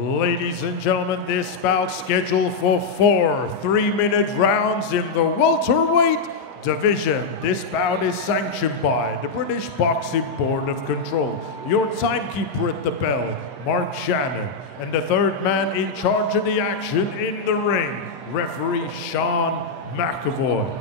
Ladies and gentlemen, this bout scheduled for four three-minute rounds in the welterweight division. This bout is sanctioned by the British Boxing Board of Control. Your timekeeper at the bell, Mark Shannon, and the third man in charge of the action in the ring, referee Sean McAvoy.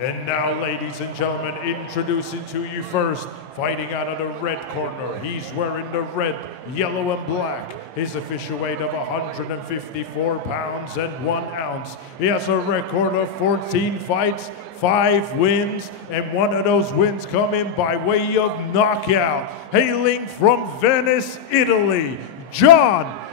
And now, ladies and gentlemen, introducing to you first, fighting out of the red corner. He's wearing the red, yellow, and black. His official weight of 154 pounds and one ounce. He has a record of 14 fights, five wins, and one of those wins coming by way of knockout. Hailing from Venice, Italy, John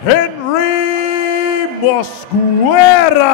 Henry Mosquera.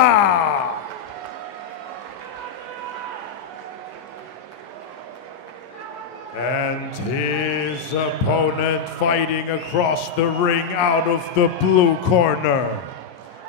And his opponent fighting across the ring out of the blue corner.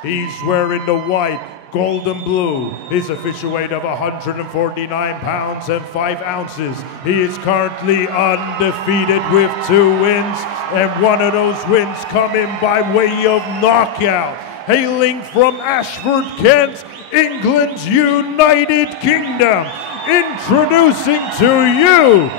He's wearing the white, golden blue. His official weight of 149 pounds and 5 ounces. He is currently undefeated with two wins, and one of those wins coming by way of knockout. Hailing from Ashford, Kent, England's United Kingdom. Introducing to you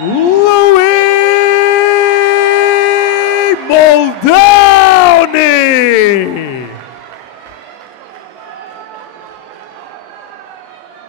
Louie Muldowney.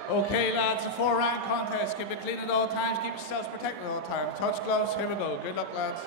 Okay, lads, a four round contest. Keep it clean at all times, keep yourselves protected at all times. Touch gloves, here we go. Good luck, lads.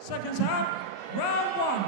Seconds out, round one.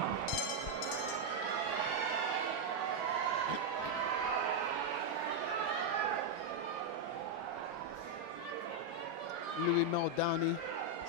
Louie Muldowney.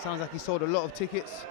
Sounds like he sold a lot of tickets.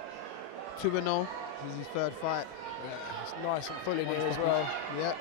2 0. This is his third fight. Yeah, it's nice and full in here as well. Yep,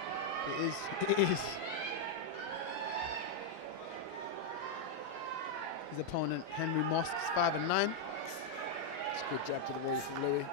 it is. It is. His opponent, Henry Moss, is 5 and 9. It's a good jab to the body from Louis.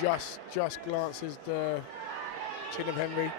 Just, just glances the chin of Henry.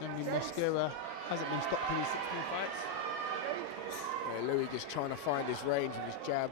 Henry Mosquera hasn't been stopped in his 16 fights. Yeah, Louis just trying to find his range with his jab.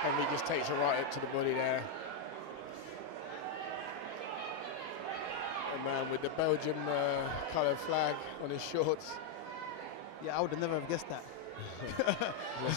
Henry just takes a right up to the body there. A man with the Belgium uh, coloured flag on his shorts. Yeah, I would have never have guessed that.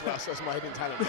That's, my hidden talent.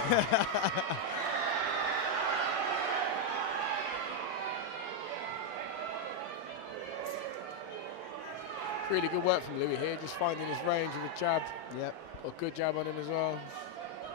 Really good work from Louis here, just finding his range with a jab. Yep. Got a good jab on him as well.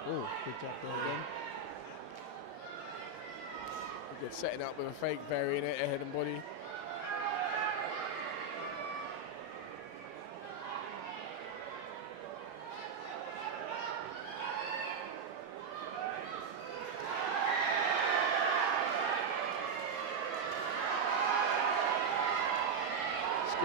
Oh, good job there again. Good setting up with a fake burying it, head and body.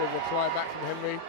Good reply back from Henry.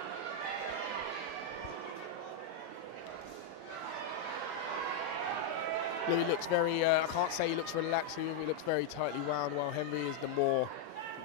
Louis looks very, uh, I can't say he looks relaxed, he looks very tightly wound, while Henry is the more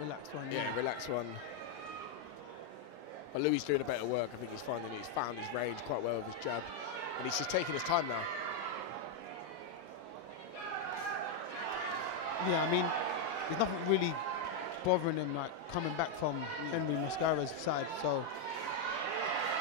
Relaxed one. yeah, relaxed one. But Louis doing a better work. I think he's finding he's found his range quite well with his jab, and he's just taking his time now. Yeah, I mean, there's nothing really bothering him like coming back from mm. Henry Mosquera's side, so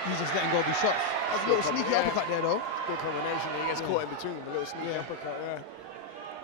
he's just letting go of these shots. That's a little Good sneaky yeah. uppercut there, though. Good combination. He gets Yeah. caught in between them. A little sneaky Yeah. uppercut. Yeah,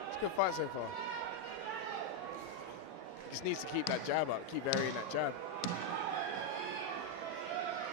it's a good fight so far. Just needs to keep that jab up, keep varying that jab.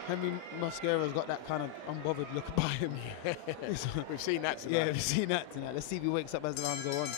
Henry Mosquera's got that kind of unbothered look about him. It's- We've seen that tonight. yeah, we've seen that tonight. Let's see if he wakes up as the rounds go on.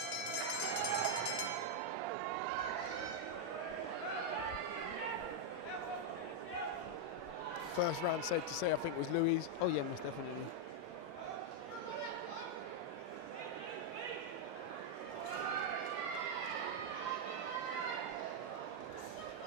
First round, safe to say, I think was Louis. Oh yeah, most definitely.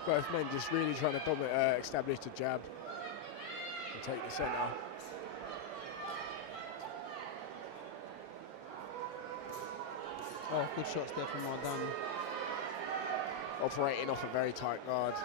Both men just really trying to dominate, uh, establish the jab and take the centre. Oh, good shots there from Muldowney. Operating off a very tight guard.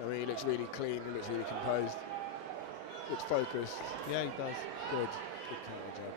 I mean, he looks really clean, he looks really composed. Looks focused. Yeah, he does. Good. Good counter jab.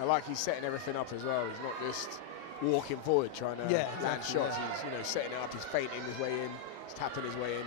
I like he's setting everything up as well. He's not just walking forward trying to Yeah, land exactly, shots. yeah. He's you know setting it up. He's feinting his way in. He's tapping his way in.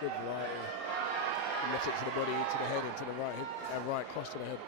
Good. He left it to the body, to the head, into the right, hip, uh, right cross to the head.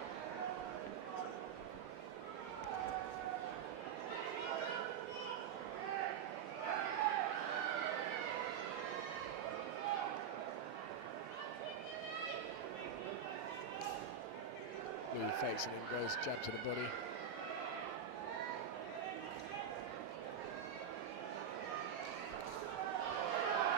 Louis and then goes jab to the body.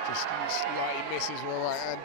Just slightly misses with a right hand.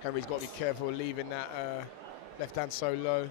Henry's got to be careful leaving that uh, left hand so low.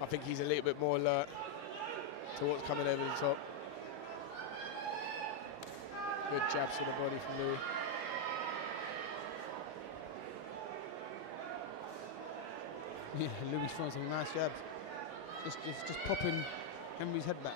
I think he's a little bit more alert to what's coming over the top. Good jabs to the body from Louis. Yeah, Louis throwing some nice jabs. Just, just, just popping Henry's head back.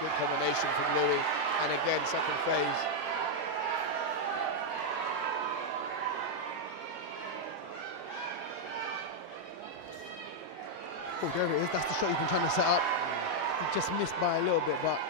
Good combination from Louis. And again, second phase. Oh, there it is. That's the shot you've been trying to set up. He just missed by a little bit, but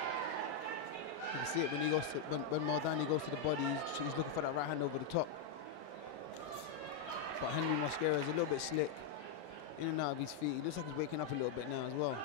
you can see it when he goes to when, when Muldowney goes to the body. He's, he's looking for that right hand over the top. But Henry Mosquera is a little bit slick, in and out of his feet. He looks like he's waking up a little bit now as well.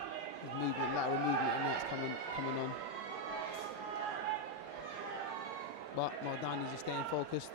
His movement, lateral movement, and that's coming coming on. But Muldowney's just staying focused.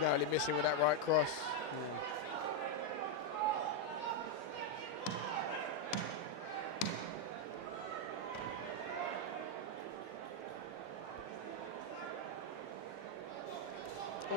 Narrowly missing with that right cross. Yeah. Ooh,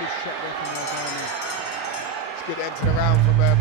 good shot there from Muldowney. Good end to the round from uh.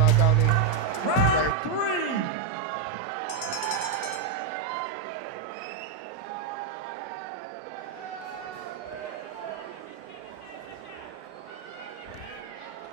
Round three.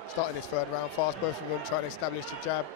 Starting his third round fast, both of them trying to establish the jab.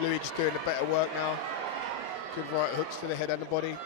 Louis just doing the better work now. Good right hooks to the head and the body.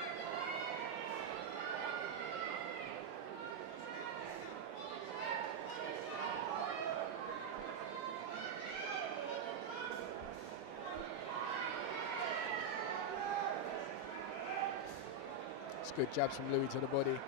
It's good jabs from Louis to the body.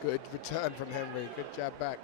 Good return from Henry. Good jab back.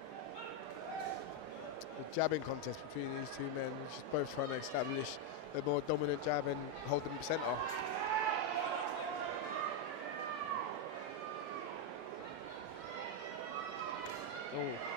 The jabbing contest between these two men, which is both trying to establish the more dominant jab and hold them centre. Oh.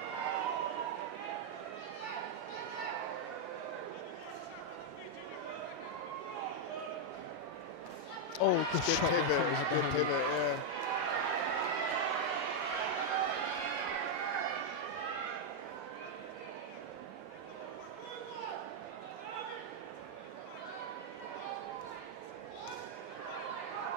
Oh, good, Good shot pivot. it's a Good pivot. Yeah.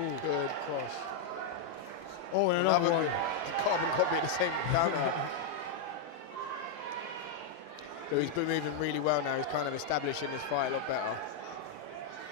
Ooh. Good cross. Oh, and another one. good Carbon copy at the same counter. so he's been moving really well now. He's kind of establishing this fight a lot better.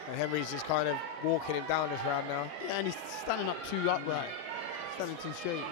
And Henry's just kind of walking him down this round now. Yeah, and he's standing up too upright. Standing too straight.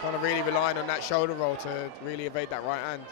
Kind of really relying on that shoulder roll to really evade that right hand.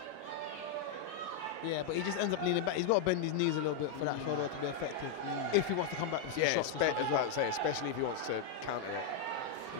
Yeah, but he just ends up leaning back. He's got to bend his knees a little bit for that shoulder to be effective. Mm. If he wants to come back with some Yeah, shots. stuff as well say, especially if he wants to counter it.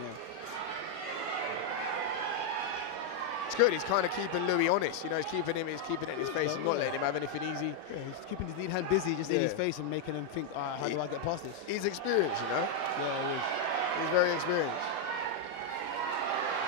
Yeah. It's good. He's kind of keeping Louis honest. You know, he's keeping him. He's keeping it in his face and not letting him have anything easy. Yeah, he's keeping his lead hand busy, just in his face and making him think, right, how do I get past this? He's experienced, you know. Yeah, he is. He's very experienced.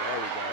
There we go.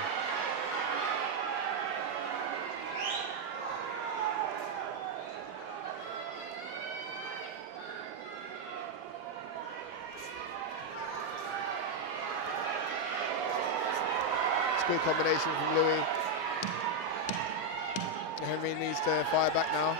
It's a good combination from Louis. Henry needs to fire back now.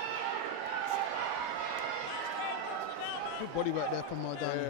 Good body work there from Muldowney. Yeah.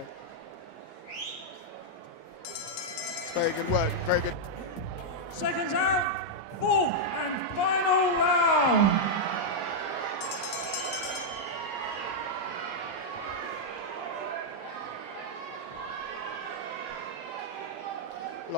It's very good work. Very good. Seconds out. Fourth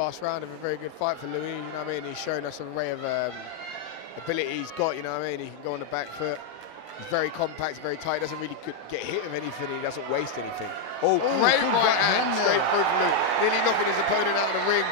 last round of a very good fight for Louis. You know what I mean? He's shown us an array of um, ability he's got. You know what I mean? He can go on the back foot. He's very compact, very tight. Doesn't really get hit with anything. He doesn't waste anything. Oh, Oh, great right hand straight through from Louis. Nearly knocking his opponent out of the ring.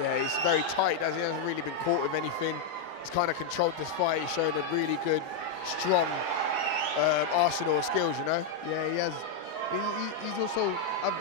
Yeah, he's very tight. He hasn't really been caught with anything. He's kind of controlled this fight. He's shown a really good, strong um, arsenal of skills. You know. Yeah, he has. He, he- he's also I've,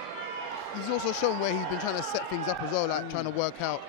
he's also shown where he's been trying to set things up as well, like trying to work out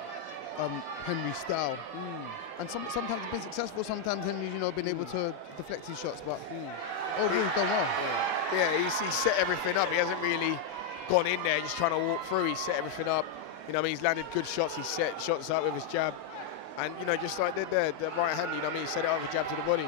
um, Henry's style. And some, sometimes it's been successful. Sometimes Henry's you know been able to deflect his shots, but oh, really done well. Yeah, he's, he's set everything up. He hasn't really gone in there just trying to walk through. He's set everything up. You know, I mean, he's landed good shots. He's set shots up with his jab, and you know, just like the, the, the right hand. You know, what I mean, he set it up with a jab to the body.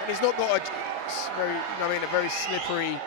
And he's not got a very, you know, I mean, a very slippery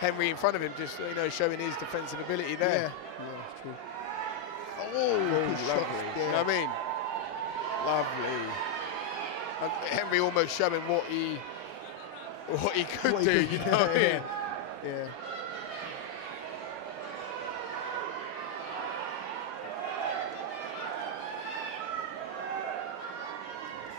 Henry in front of him. Just you know, showing his defensive ability there. yeah, that's true. Oh, Oh, lovely. there. You know what I mean? Lovely. Uh, Henry almost showing what he what he could What he do. could- you know what I yeah, mean? Yeah. It's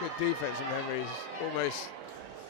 good defense from Henry. He's almost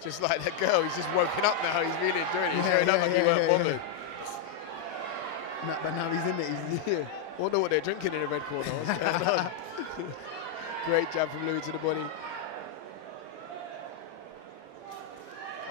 just like that girl. He's just woken up now. He's really enjoying it. He's Yeah, showing up yeah, like yeah, he weren't bothered. Nah, but now he's in it. He's here. Wonder what they're drinking in the red corner. What's going on? Great jab from Louis to the body.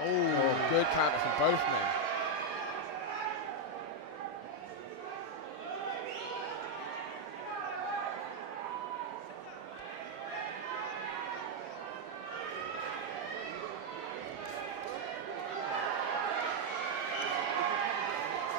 Oh, oh. good counter from both men.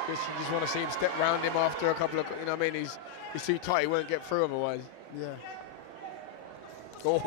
Guess you just want to see him step round him after a couple of, you know what I mean? He's he's too tight, he won't get through otherwise. Yeah. Oh,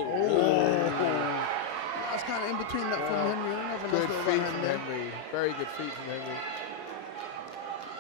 That's kind of in between that from Wow. Henry. Another good nice feet from hand. Henry. Very good feet from Henry.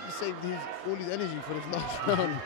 He saved his, all his energy for this last round.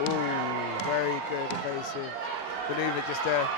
Ooh, very maneuver just there.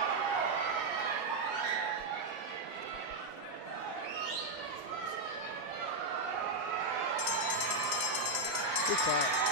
Good fight.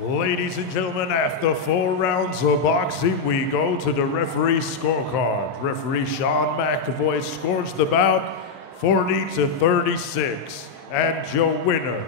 Ladies and gentlemen, after four rounds of boxing, we go to the referee scorecard. Referee Sean McAvoy scores the bout 40 to 36. And your winner,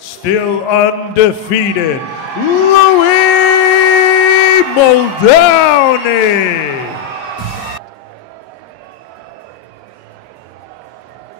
still undefeated, Louie Muldowney.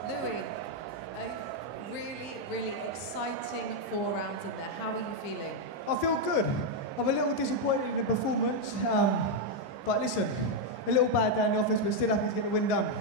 Louis, a really, really exciting four rounds in there. How are you feeling? I feel good. I'm a little disappointed in the performance, um, but listen, a little bad down the office, but still happy to get the win done.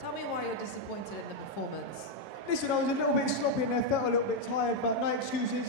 Tell me why you're disappointed in the performance. Listen, I was a little bit sloppy in there, felt a little bit tired, but no excuses.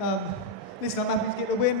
Um, listen, I'm happy to get the win.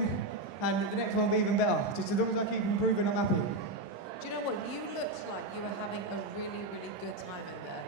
and the next one will be even better. Just as long as I keep improving, I'm happy. Do you know what? You looked like you were having a really, really good time in there.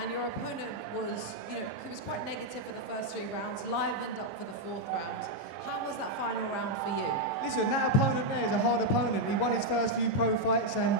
And your opponent was, you know, he was quite negative for the first three rounds, livened up for the fourth round. How was that final round for you? Listen, that opponent there is a hard opponent. He won his first few pro fights, and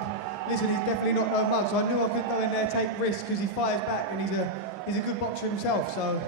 listen, he's definitely not no mug. So I knew I couldn't go in there take risks because he fires back, and he's a he's a good boxer himself. So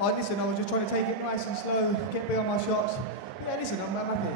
I listen, I was just trying to take it nice and slow, get beyond my shots. Yeah, listen, I'm, I'm happy.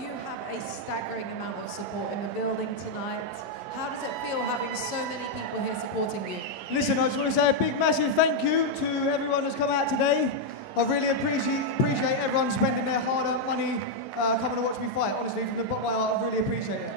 You have a staggering amount of support in the building tonight. How does it feel having so many people here supporting you? Listen, I just want to say a big, massive thank you to everyone that's come out today. I really appreciate appreciate everyone spending their hard-earned money uh, coming to watch me fight. Honestly, from the bottom of my heart, I really appreciate it.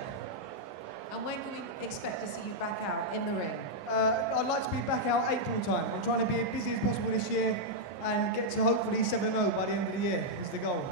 And when can we expect to see you back out in the ring? Uh, I'd like to be back out April time. I'm trying to be as busy as possible this year and get to hopefully 7-0 by the end of the year is the goal.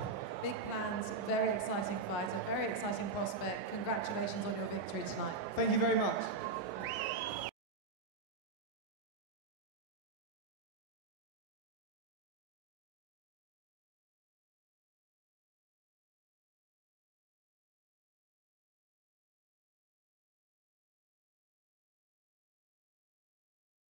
Big plans, very exciting fight, a very exciting prospect. Congratulations on your victory tonight. Thank you very much.